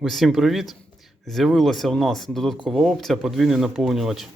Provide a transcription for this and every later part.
Усім привіт! З'явилася в нас додаткова опція подвійний наповнювач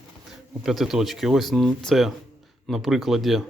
у п'ятиточки. Ось це на прикладі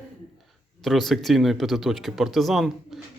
трьохсекційної п'ятиточки партизан.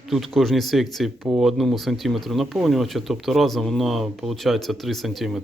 Тут в кожній секції по 1 см наповнювача, тобто разом воно виходить 3 см.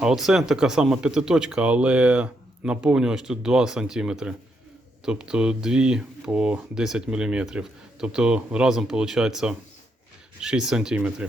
А оце така сама п'ятиточка, але наповнювач тут 2 см. Тобто 2 по 10 мм. Тобто разом виходить 6 см.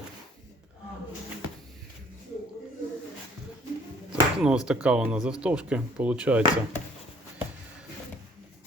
Ну, ось така вона завтовшки виходить.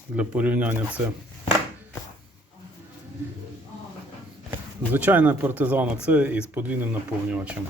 Для порівняння це. Звичайна партизана це із подвійним наповнювачем.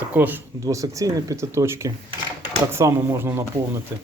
Також двосекційні п'ятиточки. Так само можна наповнити.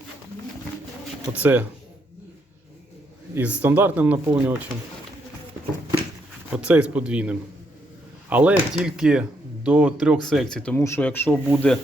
Оце із стандартним наповнювачем. Оце із подвійним. Але тільки до трьох секцій, тому що якщо буде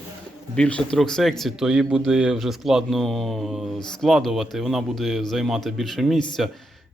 більше трьох секцій, то її буде вже складно складувати, вона буде займати більше місця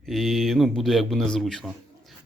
і ну, буде якби незручно.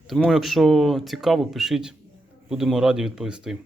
Тому, якщо цікаво, пишіть, будемо раді відповісти.